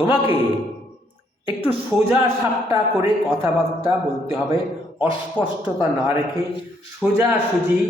তোমাকে একটু সোজা সাপটা করে কথাবার্তা বলতে হবে, অস্পষ্টতা না রেখে সোজাসুজি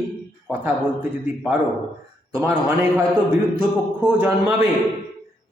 কথা বলতে যদি পারো, তোমার অনেক হয়তো বিরুদ্ধ পক্ষ জন্মাবে,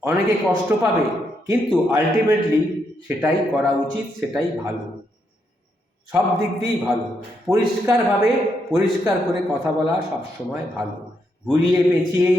অনেকে কষ্ট পাবে, কিন্তু আলটিমেটলি সেটাই করা উচিত, সেটাই ভালো। সব দিক দিয়েই ভালো। পরিষ্কারভাবে পরিষ্কার করে কথা বলা সবসময় ভালো। ঘুরিয়ে পেঁচিয়ে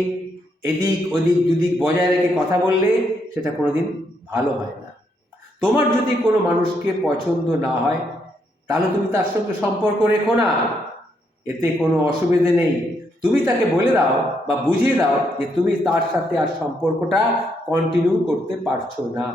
এদিক ওদিক দুদিক বজায় রেখে কথা বললে সেটা কোনোদিন ভালো হয় না। তোমার যদি কোনো মানুষকে পছন্দ না হয়, তাহলে তুমি তার সঙ্গে সম্পর্ক রেখো না। এতে কোনো অসুবিধে নেই। তুমি তাকে বলে দাও বা বুঝিয়ে দাও যে তুমি তার সাথে আর সম্পর্কটা কন্টিনিউ করতে পারছ না।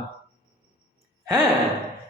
হ্যাঁ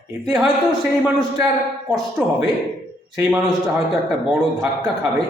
এতে হয়তো সেই মানুষটার কষ্ট হবে, সেই মানুষটা হয়তো একটা বড় ধাক্কা খাবে,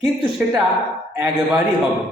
কিন্তু সেটা একবারই হবে।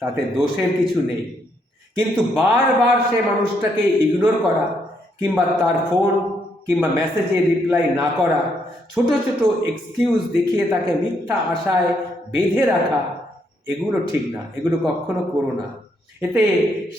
তাতে দোষের কিছু নেই। কিন্তু বারবার সে মানুষটাকে ইগনোর করা কিংবা তার ফোন কিংবা মেসেজে রিপ্লাই না করা, ছোট ছোট এক্সকিউজ দেখিয়ে তাকে মিথ্যা আশায় বেঁধে রাখা, এগুলো ঠিক না, এগুলো কখনো করো না। এতে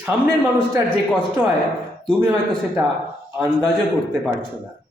সামনের মানুষটার যে কষ্ট হয়, তুমি হয়তো সেটা আন্দাজও করতে পারছ না।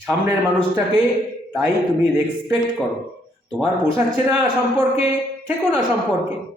সামনের মানুষটাকে তাই তুমি রেসপেক্ট করো। তোমার পোষাচ্ছে না সম্পর্কে, থেকো না সম্পর্কে।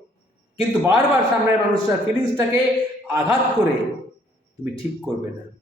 কিন্তু বারবার সামনের মানুষটার ফিলিংসটাকে আঘাত করে তুমি ঠিক করবে না।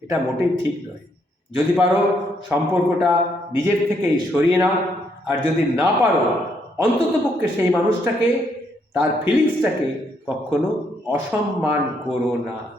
এটা মোটেই ঠিক নয়। যদি পারো, সম্পর্কটা নিজের থেকেই সরিয়ে নাও, আর যদি না পারো অন্ততপক্ষে সেই মানুষটাকে, তার ফিলিংসটাকে কখনো অসম্মান করো না।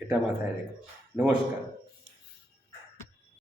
এটা মাথায় রেখো। নমস্কার।